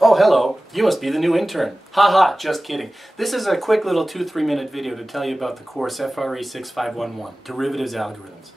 Oh, hello, you must be the new intern. Ha ha, just kidding. This is a quick little two, three minute video to tell you about the course FRE 6511, Derivatives Algorithms.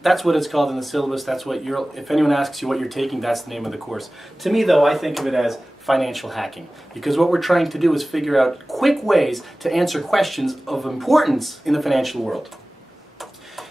That's what it's called in the syllabus. That's what you're, if anyone asks you what you're taking, that's the name of the course. To me, though, I think of it as financial hacking. Because what we're trying to do is figure out quick ways to answer questions of importance in the financial world.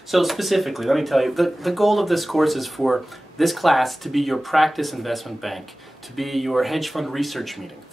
So specifically, let me tell you, the, the goal of this course is for this class to be your practice investment bank, to be your hedge fund research meeting.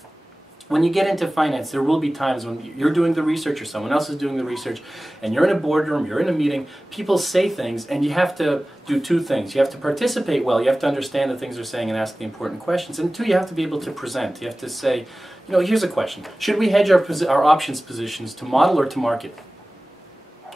When you get into finance, there will be times when you're doing the research or someone else is doing the research, and you're in a boardroom, you're in a meeting, people say things, and you have to do two things. You have to participate well, you have to understand the things they're saying and ask the important questions, and two, you have to be able to present. You have to say, you know, here's a question. Should we hedge our, our options positions to model or to market?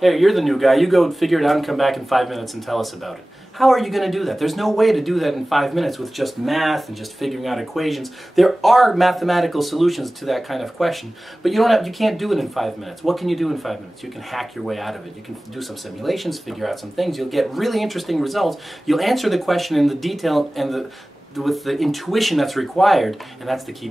Hey, you're the new guy. You go figure it out and come back in five minutes and tell us about it. How are you going to do that? There's no way to do that in five minutes with just math and just figuring out equations. There are mathematical solutions to that kind of question, but you don't have, you can't do it in five minutes. What can you do in five minutes? You can hack your way out of it. You can do some simulations, figure out some things. You'll get really interesting results. You'll answer the question in the detail and the with the intuition that's required, and that's the key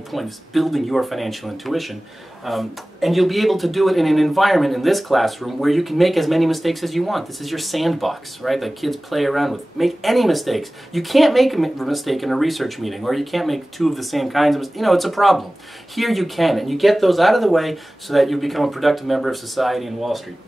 point, is building your financial intuition. Um, and you'll be able to do it in an environment in this classroom where you can make as many mistakes as you want. This is your sandbox, right, that kids play around with. Make any mistakes. You can't make a mistake in a research meeting, or you can't make two of the same kinds of mistakes. You know, it's a problem. Here you can, and you get those out of the way so that you become a productive member of society in Wall Street.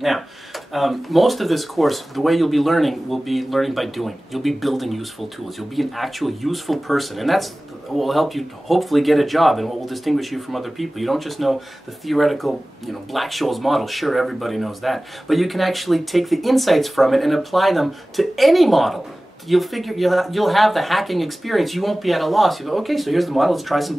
Now, um, most of this course, the way you'll be learning will be learning by doing. You'll be building useful tools. You'll be an actual useful person. And that's what will help you hopefully get a job and what will distinguish you from other people. You don't just know the theoretical, you know, Black-Scholes model. Sure, everybody knows that. But you can actually take the insights from it and apply them to any model you'll figure you'll have, you'll have the hacking experience. You won't be at a loss. You go, okay, so here's the model. Let's try some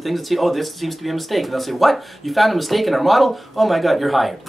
things and see. Oh, this seems to be a mistake. And they'll say, what? You found a mistake in our model? Oh my God, you're hired.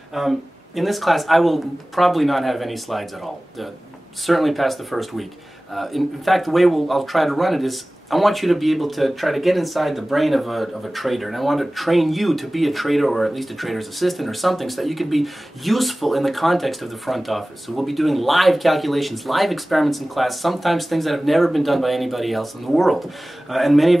Um, in this class, I will probably not have any slides at all, uh, certainly past the first week. Uh, in, in, fact, the way we'll, I'll try to run it is I want you to be able to try to get inside the brain of a, of a trader, and I want to train you to be a trader or at least a trader's assistant or something so that you can be useful in the context of the front office. So we'll be doing live calculations, live experiments in class, sometimes things that have never been done by anybody else in the world. Uh, and many of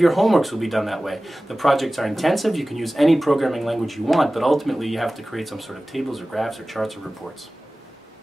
your homeworks will be done that way. The projects are intensive, you can use any programming language you want, but ultimately you have to create some sort of tables or graphs or charts or reports.